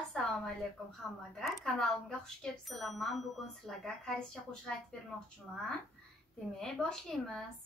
assalomu alaykum hammaga kanalimga xush kelibsizlar man bugun sizlarga koreyscha qo'shiq aytib bermoqchiman demak boshlaymiz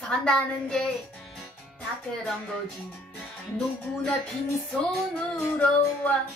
산다는 게 다 그런 거지 누구나 빈손으로 와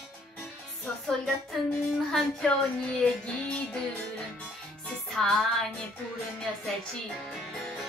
소설 같은 한편 얘기들은 세상에 부르며 살지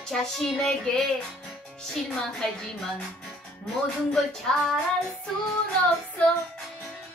자신에게 실망하지만 모든 걸 잘할 순 없어.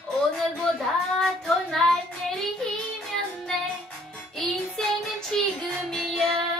오늘보다 더 날 내리면 내 인생은 지금이야.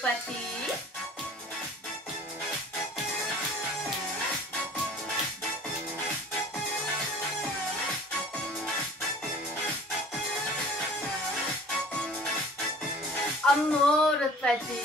Pati Amore Pati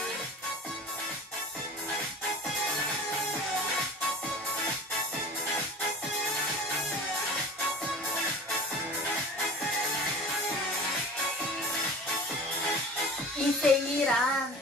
인생이란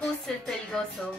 붓을 들고서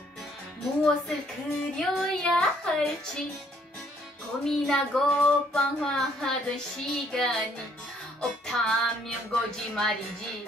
무엇을 그려야 할지 고민하고 방황하던 시간이 없다면 거짓말이지.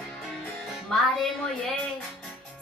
말해 뭐해?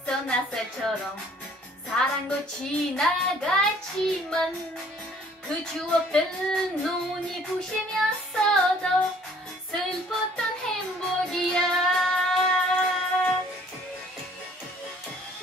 써나살처럼 사랑도 지나갔지만 그 추억들 눈이 부시면서도 슬펐던 행복이야.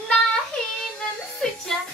나이는 숫자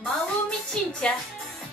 마음이 진짜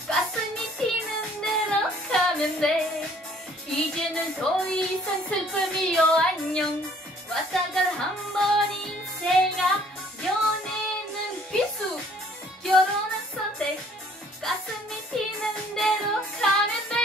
가슴이 튀는 대로 가면 돼 이제는 더 이상 슬픔이요 안녕. 왔다갈 한번 인생아 연애는 비수. 결혼은 선택. 가슴이 튀는 대로 가면 돼.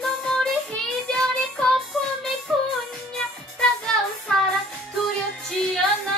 눈물이 이별이 거품이 분야. 따가운 사랑 두렵지 않아.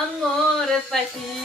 Amore Pati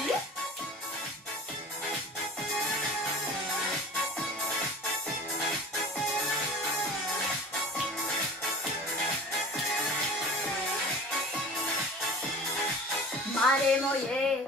뭐해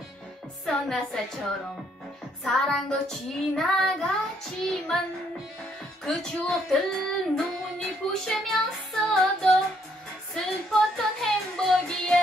써나살처럼. 사랑도 지나갔지만 그 추억들 눈이 부시면서도 슬펐던 행복이야.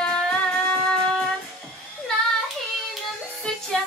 나이는 숫자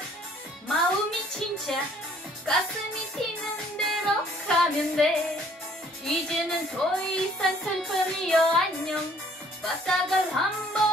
마음이 진짜 가슴이 튀는 대로 가면 돼 이제는 더 이상 슬픔이여 안녕. 왔다갈 한번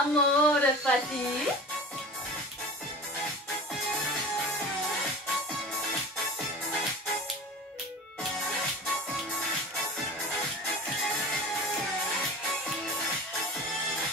amor para ti.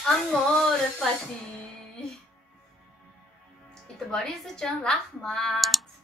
Amor para ti. Itu baru Rahmat.